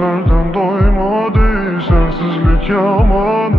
Sözlerden doymadı sensizlik yaman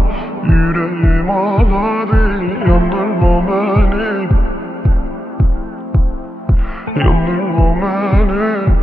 Yüreğim ağladı yandırma beni. Yandırma beni.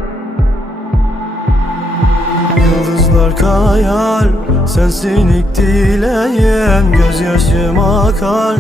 Yıldızlar kayar Sensin ilk dileyen Gözyaşım akar.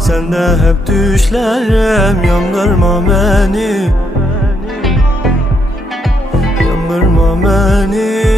Sende hep düşlerim Yandırma beni. Yandırma beni.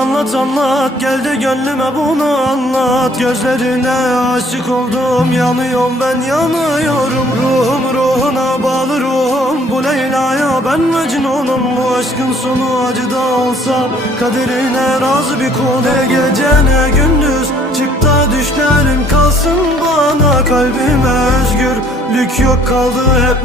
Anlat anlat. Geldi gönlüme bunu anlat. Gözlerine aşık oldum. Yanıyorum ben yanıyorum. Ruhum ruhuna bağlı ruhum. Bu Leyla'ya ben Mecnun'um. Bu aşkın sonu acı da olsa Kaderine razı bir kul. Ne gece ne gündüz Çık da düşlerim kalsın bana. Kalbime özgürlük yok kaldı. Hep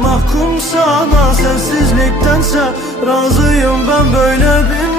mahkum sana. Sensizliktense razıyım ben. Böyle bin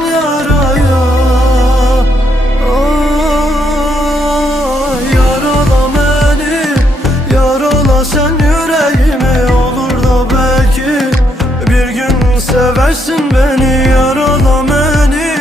seversin beni Yarala beni,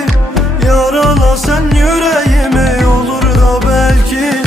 yarala sen yüreğimi Olur da belki.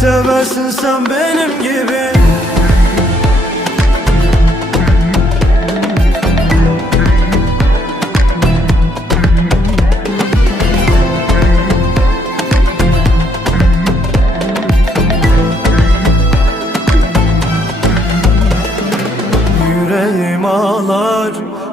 Seversin sen benim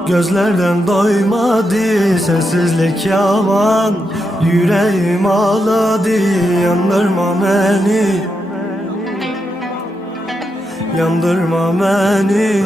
Gözlerden doymadı Sensizlik yaman. Yüreğim ağladı Yandırma beni. Yandırma beni.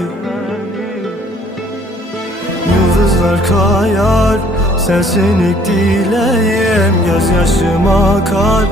Yıldızlar kayar Sensin ilk dileğim Gözyaşım akar.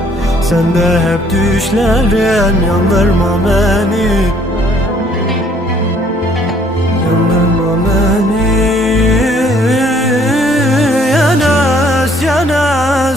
Sende hep düşlerim Yandırma beni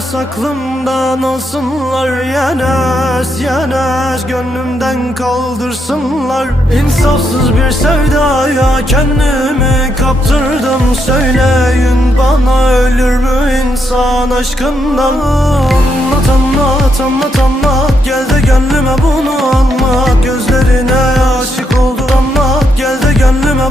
yenes Aklımdan alsınlar Yenes, yenes Gönlümden kaldırsınlar. İnsafsız bir sevdaya Kendimi kaptırdım. Söyleyin bana ölür mü insan aşkından? Anlat anlat anlat anlat. Gel de gönlüme bunu anlat. Gözlerine aşık oldum. Anlat Gel de gönlüme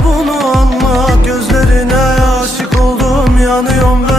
bunu anlat. Gözlerine aşık oldum. Yanıyorum ben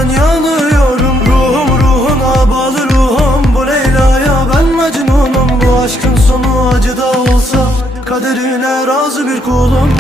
Kaderine razı bir kulum